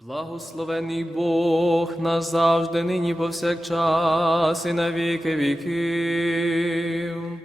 Благословений Бог назавжди, нині повсякчас і на віки віків.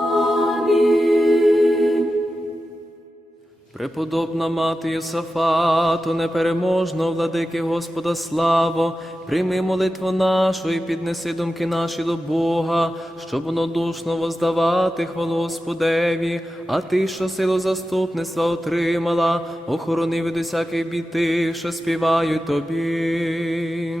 Преподобна мати Йосафату, непереможного владики Господа славо, прийми молитву нашу і піднеси думки наші до Бога, щоб однодушно воздавати хвалу Господеві, а ти, що силу заступництва отримала, охорони від усяких біти, що співають тобі.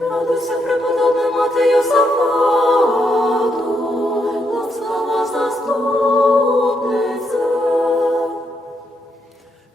Радуйся, преподобна мати Йосафату,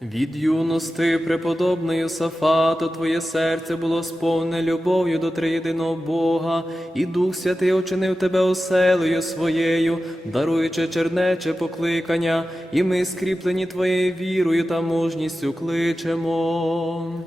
Від юності преподобної Сафато, Твоє серце було сповне любов'ю до триєдиного Бога, і Дух Святий очинив тебе оселею своєю, даруючи чернече покликання, і ми, скріплені Твоєю вірою та мужністю, кличемо.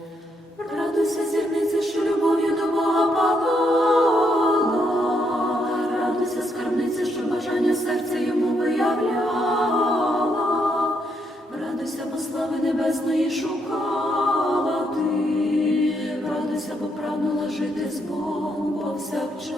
Небесної шукала ти. Радуйся, бо прагнула жити з Богом повсякчас.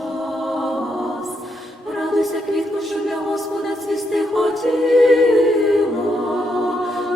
Радуйся, квітку, що для Господа цвісти хотіла.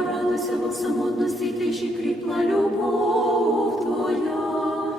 Радуйся, бо в самотності тиші кріпла любов твоя.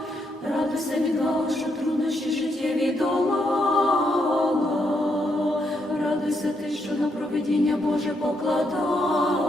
Радуйся, відвага, що труднощі життєві долала. Радуйся ти, що на провидіння Боже покладалася.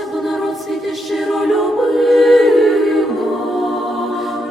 Радуйся, бо народ світи щиро любила.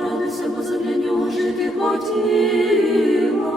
Радуйся, бо задля нього жити хотіла.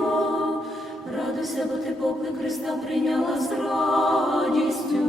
Радуйся, бо ти поклик Христа прийняла з радістю.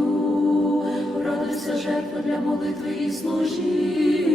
Радуйся, жертва для молитви і служіння.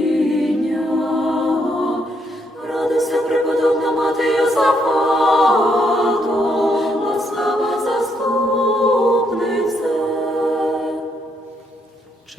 Радуйся, преподобна мати Йосафату,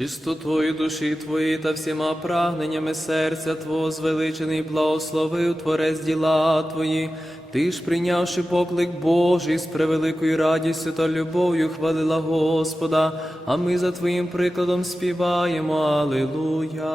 Чистотою душі Твої та всіма прагненнями серця Твого звеличений благословив Творець діла Твої. Ти ж, прийнявши поклик Божий, з превеликою радістю та любов'ю хвалила Господа, а ми за Твоїм прикладом співаємо. Аллилуйя,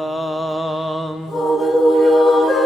аллилуйя,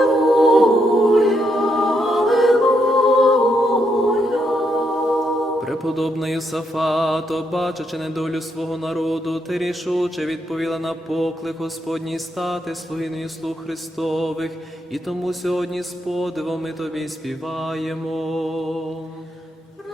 Преподобна Йосафато, бачачи недолю свого народу, ти рішуче відповіла на поклик Господній стати слугиною слуг Христових, і тому сьогодні з подивом ми тобі співаємо.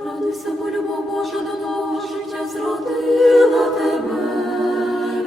Радуйся, бо любов Божа до нового життя зродила тебе.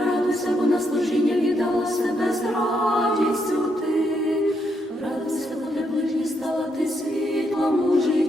Радуйся, бо на служіння віддала себе з радістю ти. Радуйся, бо для ближні стала ти світлом житті.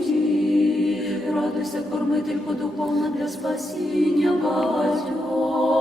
Радуйся, кормителько духовна для спасіння багатьох.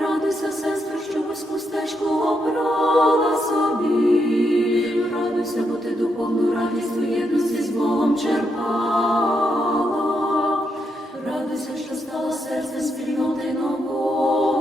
Радуйся, сестра, що вузьку стежку обрала собі. Радуйся, бо ти духовну радість у єдності з Богом черпала. Радуйся, що стала серце спільноти нової.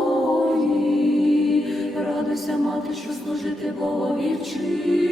Радуйся, мати, що служити Богові вчила.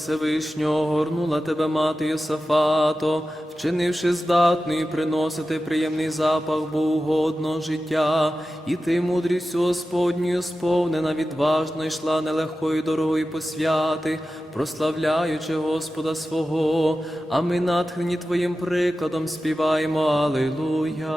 Всевишнього горнула тебе, мати Йосафато, вчинивши здатною приносити приємний запах богоугодного життя, і ти, мудрістю Господньою, сповнена відважно йшла нелегкою дорогою посвяти, прославляючи Господа свого, а ми, натхнені Твоїм прикладом, співаємо. Алилуя.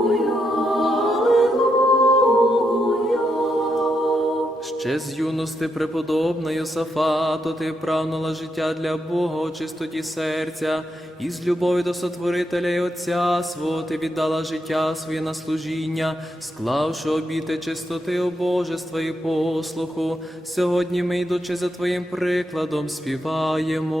Ще з юності преподобна Йосафато ти прагнула життя для Бога у чистоті серця, і з любові до Сотворителя і Отця свого ти віддала життя своє на служіння, склавши обіти чистоти обожества і послуху. Сьогодні ми, йдучи за Твоїм прикладом, співаємо.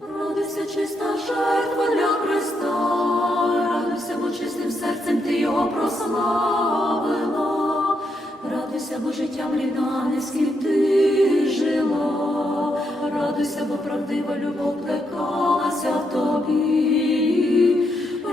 Родився чиста жертва для Христа, радуйся, бо чистим серцем ти його прославила рідна, не з ким ти жила. Радуйся, бо правдива любов плекалася в тобі.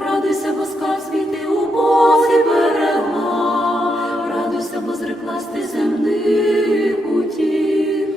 Радуйся, бо свій ти у Бозі берегла. Радуйся, бо зреклась ти земних утіх.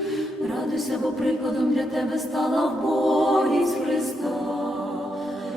Радуйся, бо прикладом для тебе стала вбогість Христа.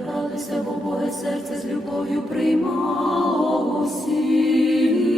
Радуйся, бо Боге серце з любов'ю приймало усіх.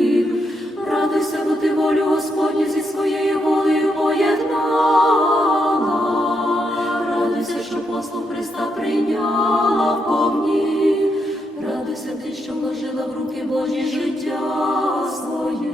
Радуйся, бо ти волю Господню зі своєю волею поєднала. Радуйся, що послуг Христа прийняла в повні. Радуйся ти, що вложила в руки Божі життя своє.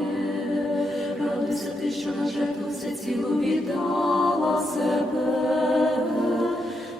Радуйся ти, що на жертву все цілу віддала себе.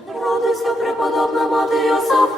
Радуйся, преподобна мати Йосафату,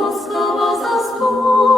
ласкава заступниця.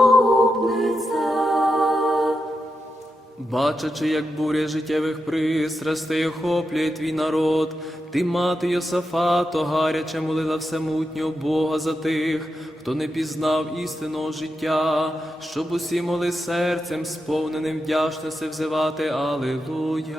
Бачачи, як буря життєвих пристрастей охоплює твій народ, ти, мати Йосафато, гаряче молила всемутнього Бога за тих, хто не пізнав істинного життя, щоб усі моли серцем сповненим вдячності взивати Алилуя.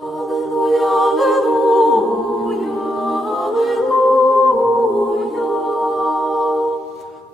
Аллилуйя, аллилуйя,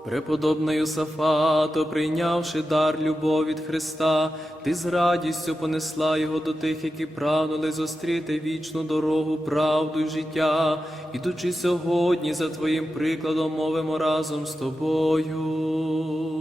аллилуйя. Преподобна Йосафато, прийнявши дар любові від Христа, ти з радістю понесла його до тих, які прагнули зустріти вічну дорогу, правду й життя, ідучи сьогодні за твоїм прикладом, мовимо разом з тобою.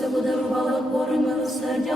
Радуйся, бо дарувала хворим милосердя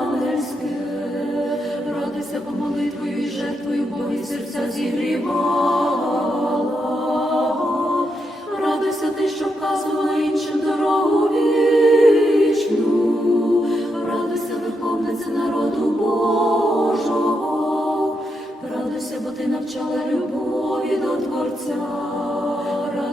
ангельське. Радуйся, бо молитвою і жертвою Бої серця зігрівала. Радуйся ти, що вказувала іншим дорогу вічну. Радуйся, виховниця народу Божого. Радуйся, бо ти навчала любові до Творця.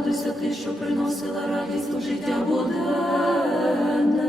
Радуйся ти, що приносила радість у життя буденне.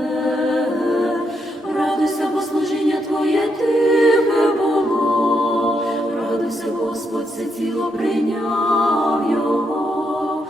Радуйся, бо служіння твоє тихе було. Радуйся, Господь, все тіло прийняв його.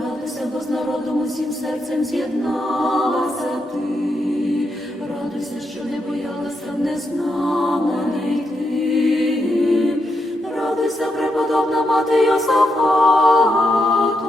Радуйся, бо з народом усім серцем з'єдналася ти. Радуйся, що не боялася в незнане йти. Радуйся, преподобна мати Йосафату,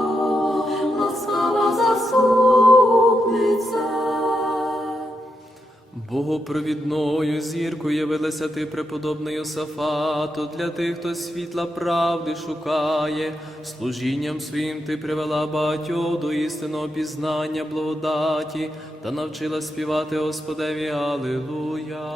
Богопровідною зіркою явилася ти, преподобна Йосафато, для тих, хто світла правди шукає. Служінням своїм ти привела багатьох до істинного пізнання благодаті та навчила співати Господеві Алилуя.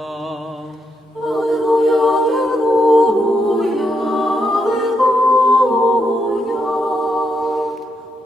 Аллилуйя, аллилуйя,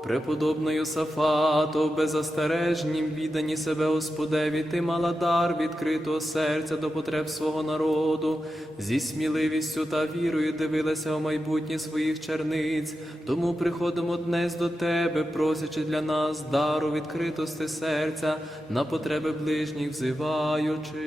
Преподобна Йосафато, в беззастережнім віддані себе Господеві, ти мала дар відкритого серця до потреб свого народу, зі сміливістю та вірою дивилася у майбутнє своїх черниць. Тому приходимо днес до тебе, просячи для нас дару відкритости серця на потреби ближніх взиваючи.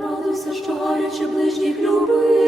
Радуйся, що гаряче ближніх любила,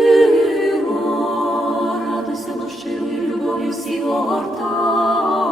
радуйся, бо щирою любов'ю всіх огортала,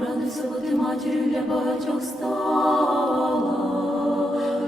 радуйся, бо ти матір'ю для багатьох стала,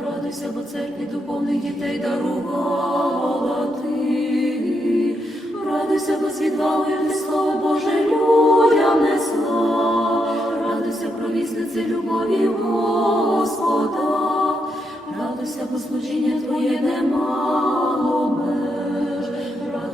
радуйся, бо церкві духовних дітей дарувала ти, радуйся, бо з відвагою ти слово Боже людям несла, радуйся, провіснице любові Господа. Радуйся, бо служіння твоє немало.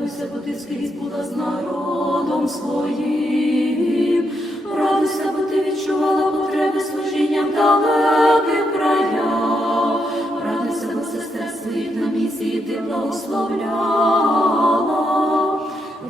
Радуйся, бо ти скрізь була з народом своїм. Радуйся, бо ти відчувала потреби служіння в далеких краях. Радуйся, бо сестер своїх на місії ти благословляла.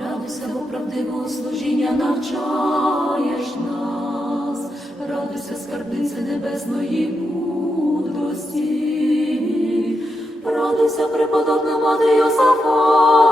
Радуйся, бо правдивого служіння навчаєш нас. Радуйся, скарбниця небесної мудрості. Радуйся, преподобна мати Йосафату,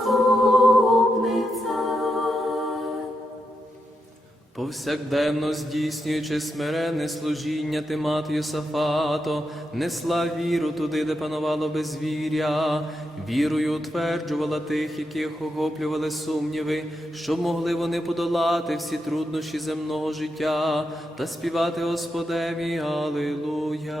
Повсякденно здійснюючи смирене служіння ти мати Йосафато, несла віру туди, де панувало безвір'я, вірою утверджувала тих, яких охоплювали сумніви, щоб могли вони подолати всі труднощі земного життя та співати Господеві. Аллилуйя,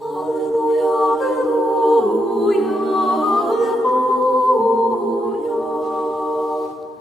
Аллилуйя,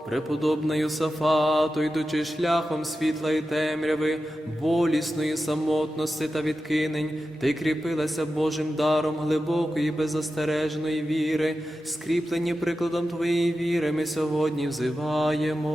Преподобна Юсафато, йдучи шляхом світла і темряви, болісної самотності та відкинень, ти кріпилася Божим даром глибокої, беззастережної віри, скріплені прикладом твоєї віри, ми сьогодні взиваємо.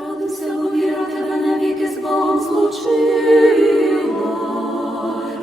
Радуйся, бо віра тебе навіки з Богом злучила.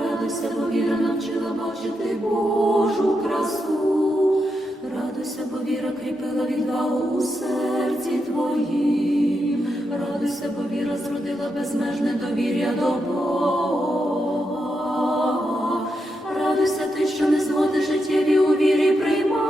Радуйся, бо віра навчила бачити Божу красу. Радуйся, бо віра кріпила відвагу у серці твоїм. Радуйся, бо віра зродила безмежне довір'я до Бога. Радуйся ти, що не згоди життєві у вірі приймала.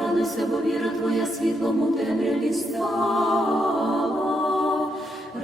Радуйся, бо віра твоя світлом у темряві стала.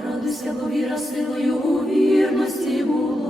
Радуйся, бо віра силою у вірності була.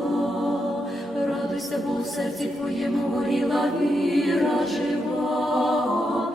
Радуйся, бо в серці твоєму горіла віра жива.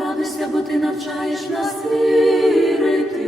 Радуйся, бо ти навчаєш нас вірити.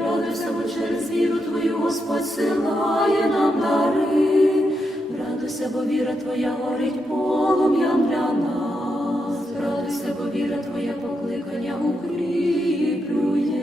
Радуйся, бо через віру твою Господь силає нам дари. Радуйся, бо віра твоя горить полум'ям для нас. Радуйся, бо віра твоя покликання укріплює.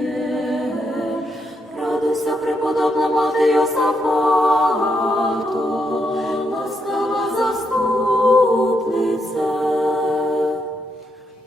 Радуйся, преподобна мати Йосафату,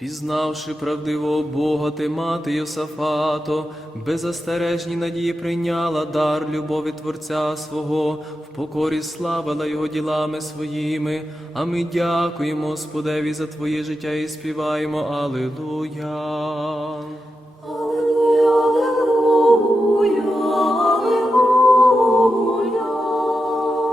Пізнавши правдивого Бога, ти мати Йосафато, беззастережні надії прийняла дар любові Творця свого, в покорі славила Його ділами своїми, а ми дякуємо Господеві за Твоє життя і співаємо Алилуя.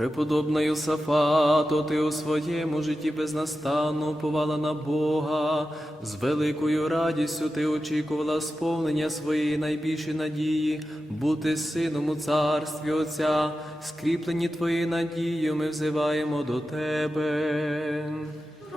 Преподобна Йосафато, ти у своєму житті безнастанно уповала на Бога, з великою радістю ти очікувала сповнення своєї найбільшої надії, бути сином у царстві Отця, скріплені твоєю надією, ми взиваємо до тебе.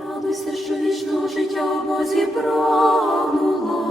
Радуйся, що вічного життя в Бозі прагнула.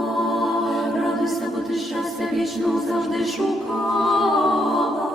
Радуйся, бо ти щастя вічного завжди шукала.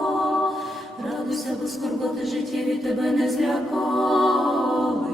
Бо скорботи життєві тебе не злякали.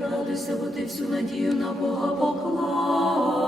Радуйся, бо ти всю надію на Бога поклала.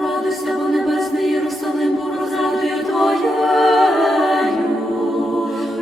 Радуйся, бо небесний Єрусалим був розрадою твоєю.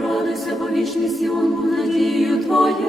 Радуйся, бо вічний Сіон був надією твоєю.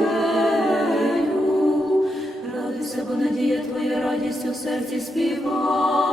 Радуйся, бо надія твоя радість у серці співала.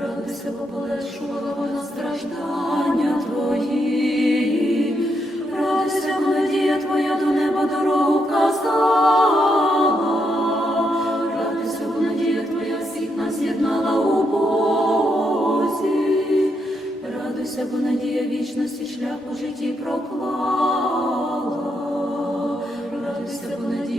Радуйся, бо полегшувала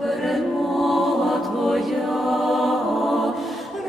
перемога твоя.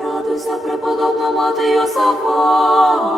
Радуйся, преподобна мати Йосафату,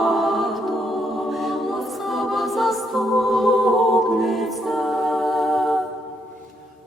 ласкава заступниця.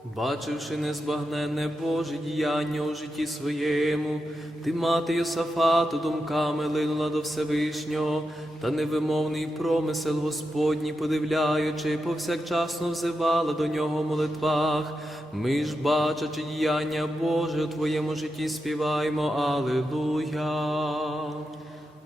Бачивши незбагненне Боже діяння у житті своєму, ти, мати Йосафату, думками линула до Всевишнього, та невимовний промисел Господній, подивляючи, повсякчасно взивала до нього молитвах. Ми ж, бачачи діяння Боже у твоєму житті, співаємо Алилуя.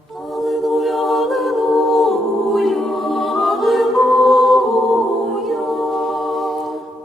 Аллилуйя, аллилуйя, аллилуйя.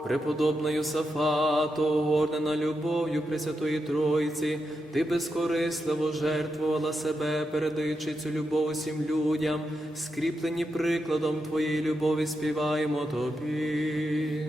Преподобна Юсафато, огорнена любов'ю Пресвятої Тройці, ти безкорисливо жертвувала себе, передаючи цю любов усім людям, скріплені прикладом твоєї любові, співаємо тобі.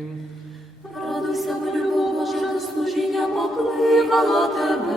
Радуйся, бо любов Божа до служіння покликала тебе.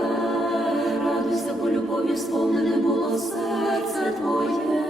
Радуйся, бо любові сповнене було серце твоє.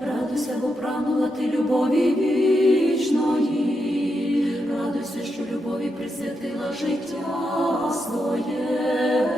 Радуйся, бо прагнула ти любові вічної. Радуйся, що любові присвятила життя своє.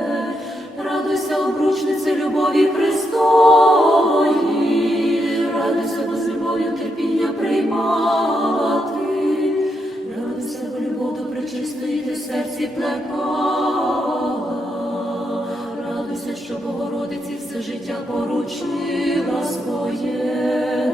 Радуйся, обручнице любові Христової, радуйся, бо з любов'ю терпіння приймала серці плекала, радуйся, що Богородиці все життя поручила своє,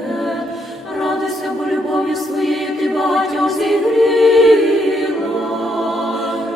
радуйся, бо любов'ю своєю ти багатьох зігріла,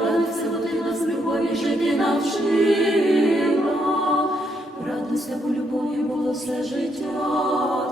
радуйся, бо ти нас любові жити навчила, радуйся, бо любов'ю було все життя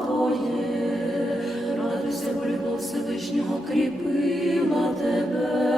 твоє, радуйся, бо любов Всевишнього кріпила тебе,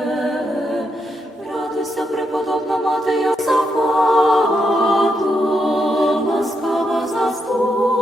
радуйся, преподобна мати Йосафату, ласкава заступниця.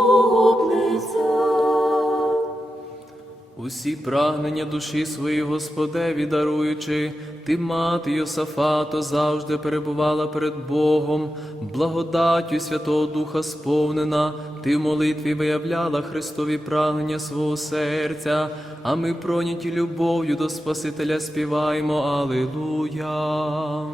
Усі прагнення душі своїй Господеві даруючи, ти, мати Йосафато, завжди перебувала перед Богом, благодаттю Святого Духа сповнена, ти в молитві виявляла Христові прагнення свого серця, а ми проняті любов'ю до Спасителя співаємо Алилуя.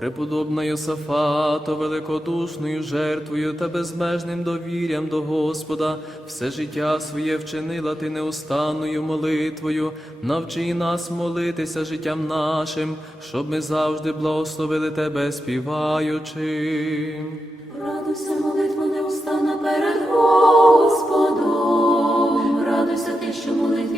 Преподобна Йосафато, великодушною жертвою та безмежним довір'ям до Господа, все життя своє вчинила ти неустанною молитвою, навчи нас молитися життям нашим, щоб ми завжди благословили тебе, співаючи.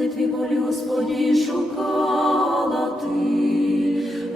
Молитві волі Господній шукала ти.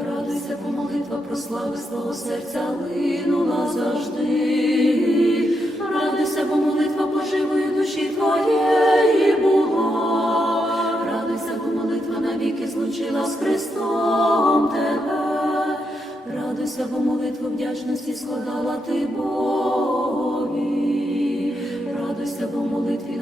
Радуйся, бо молитва про слави свого серця линула завжди. Радуйся, бо молитва поживої душі твоєї була. Радуйся, бо молитва навіки злучила з Христом тебе. Радуйся, бо молитву вдячності складала ти Богові. Радуйся, бо молитві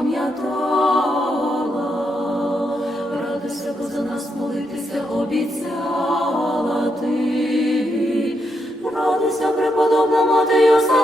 пам'ятала. Радуйся, бо за нас молитися обіцяла ти. Радуйся, преподобна мати Йосафату,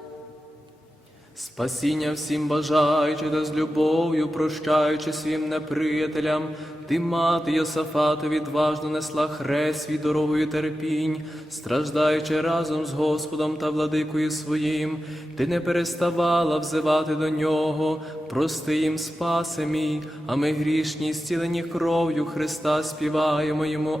Спасіння всім бажаючи та з любов'ю прощаючи своїм неприятелям, ти, мати Йосафату, відважно несла хрест свій дорогою терпінь, страждаючи разом з Господом та владикою своїм, ти не переставала взивати до нього, прости їм спаси мій, а ми грішні, зцілені кров'ю Христа співаємо йому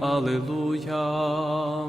Алилуя.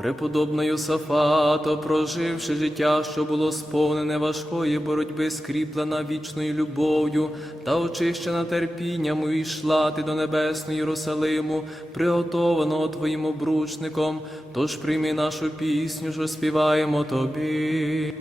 Преподобна Йосафато, проживши життя, що було сповнене важкої боротьби, скріплена вічною любов'ю та очищена терпінням, увійшла ти до небесної Єрусалиму, приготованого твоїм обручником. Тож прийми нашу пісню, що співаємо тобі.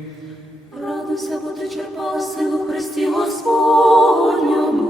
Радуйся, бо ти черпала силу Христі Господньому.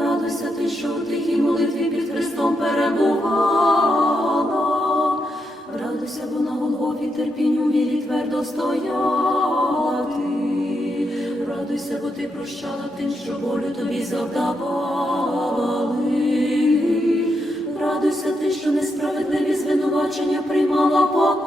Радуйся ти, що в тихій молитві під Христом перебувала. Радуйся, бо на терпінь у вірі твердо стояла. Радуйся, бо ти прощала тим, що болю тобі завдавали. Радуйся ти, що несправедливі звинувачення приймала покорі.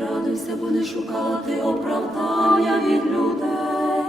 Радуйся, бо не шукала ти оправдання від людей.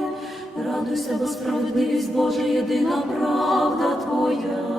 Радуйся, бо справедливість Божа єдина правда твоя.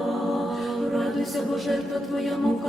Радуйся, бо жертва твоя, мов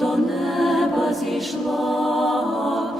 до неба зійшла.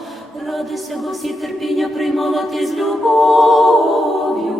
Радуйся, бо всі терпіння приймала ти з любов'ю.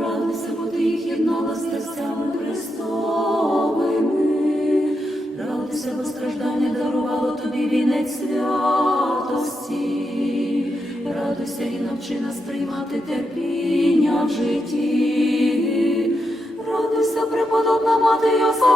Радуйся, бо ти їх єднала з серцями Христовими. Радуйся, бо страждання дарувало тобі вінець святості. Радуйся і навчи нас приймати терпіння в житті. Радуйся, преподобна мати Йосафату,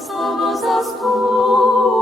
слава заступниця.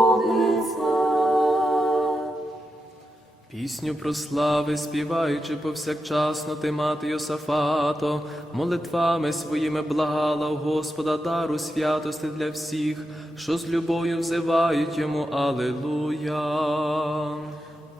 Пісню про слави співаючи повсякчасно ти, мати Йосафато, молитвами своїми благала у Господа дару святости для всіх, що з любов'ю взивають йому Алилуя.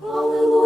Алилуя.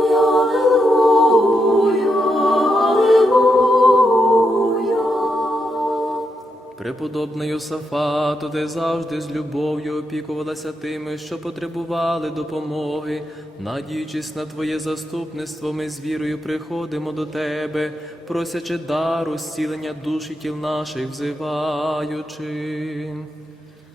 Преподобна Йосафато, ти завжди з любов'ю опікувалася тими, що потребували допомоги. Надіючись на Твоє заступництво, ми з вірою приходимо до Тебе, просячи дару зцілення душ і тіл наших, взиваючи.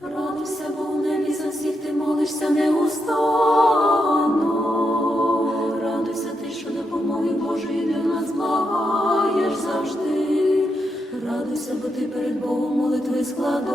Радуйся, бо в небі за всіх ти молишся неустанно. Радуйся ти, що допомоги Божої для нас завжди. Радуйся, бо ти перед Богом молитви складаєш.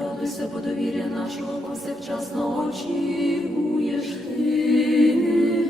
Радуйся, бо довір'я нашого повсякчасно очікуєш ти.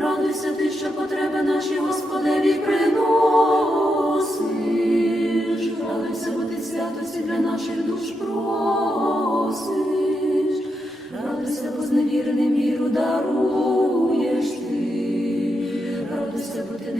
Радуйся ти, що потреби наші Господеві приносиш. Радуйся, бо ти святості для наших душ просиш. Радуйся, бо зневіреним віру даруєш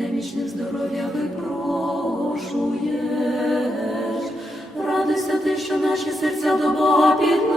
Немічним здоров'я випрошуєш. Радуйся ти, що наші серця до Бога підносиш.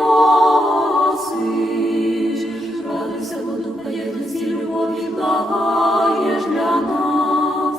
Радуйся, бо духа єдності любові благаєш для нас.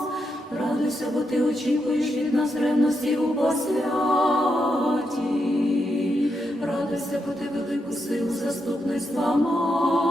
Радуйся, бо ти очікуєш від нас ревності у посвяті. Радуйся, бо ти велику силу заступництва маєш.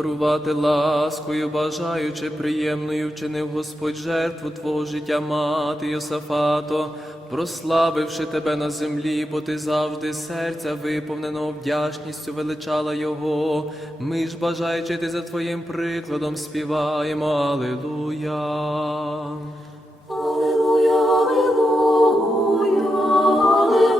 Обдарувати ласкою, бажаючи приємною, вчинив Господь жертву Твого життя, мати Йосафато, прославивши тебе на землі, бо ти завжди серця виповненого вдячністю величала Його. Ми ж, бажаючи ти за Твоїм прикладом, співаємо. Аллилуйя,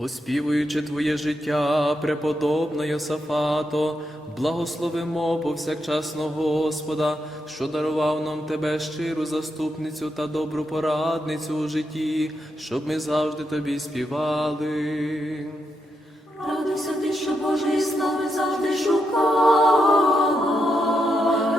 Оспівуючи Твоє життя, преподобна Йосафато, благословимо повсякчасно Господа, що дарував нам Тебе щиру заступницю та добру порадницю у житті, щоб ми завжди Тобі співали. Радуйся ти, що Божої слави завжди шукала.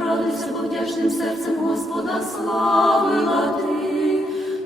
Радуйся, бо вдячним серцем Господа славила ти.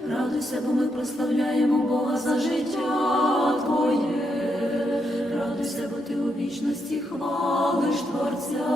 Радуйся, бо ми прославляємо Бога за життя Твоє. Радуйся, бо ти у вічності хвалиш Творця.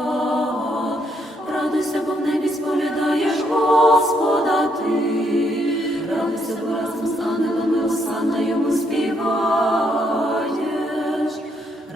Радуйся, бо в небі споглядаєш Господа ти. Радуйся, бо разом з ангелами осанна йому співаєш.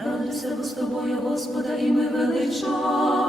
Радуйся, бо з тобою, Господа, і ми величаємо.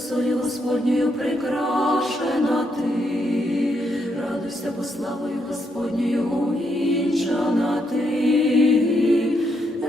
Красою Господньою прикрашена ти. Радуйся, бо славою Господньою увінчана ти.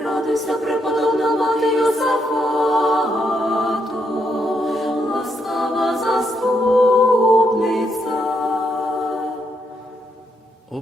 Радуйся, преподобна мати Йосафату,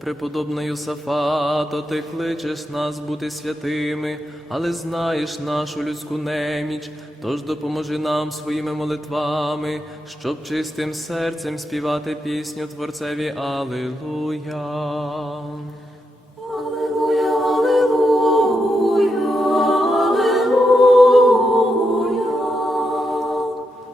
Преподобна Юсафато, ти кличеш нас бути святими, але знаєш нашу людську неміч, тож допоможи нам своїми молитвами, щоб чистим серцем співати пісню Творцеві Алилуя.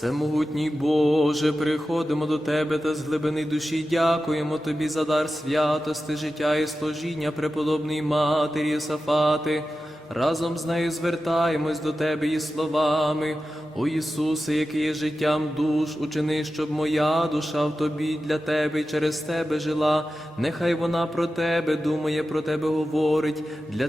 Всемогутній Боже, приходимо до Тебе та з глибини душі дякуємо Тобі за дар святости, життя і служіння преподобної Матері Сафати. Разом з нею звертаємось до Тебе і словами. О Ісусе, який є життям душ, учини, щоб моя душа в Тобі для Тебе і через Тебе жила. Нехай вона про Тебе думає, про Тебе говорить, для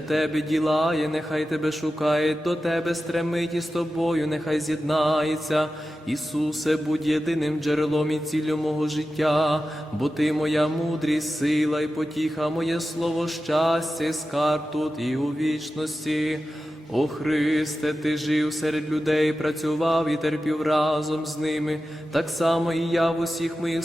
Тебе ділає, нехай Тебе шукає, до Тебе стремить і з тобою, нехай з'єднається. Ісусе, будь єдиним джерелом і ціллю мого життя, бо Ти моя мудрість, сила і потіха, моє слово щастя, і скарб тут і у вічності. О Христе, ти жив серед людей, працював і терпів разом з ними. Так само і я в усіх моїх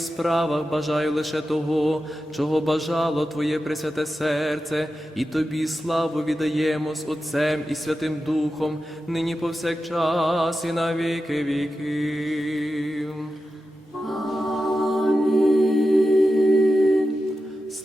справах бажаю лише того, чого бажало Твоє пресвяте серце, і тобі славу віддаємо з Отцем і Святим Духом, нині повсякчас і на віки віків.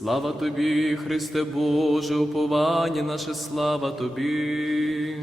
Слава тобі, Христе Боже, уповання наше, слава тобі.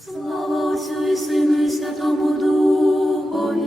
Слава Отцю і Сину і Святому Духові,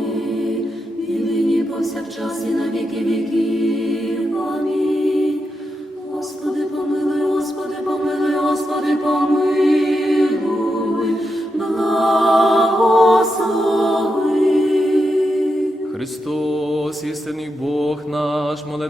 і нині повсякчас і на віки віків. Амінь.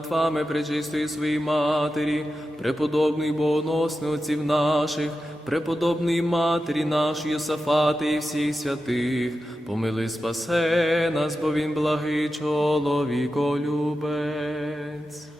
Молитвами пречистої своїй Матері, преподобний богоносний отців наших, преподобний Матері нашої Йосафати і всіх святих, помили спасе нас, бо він благий чоловіколюбець.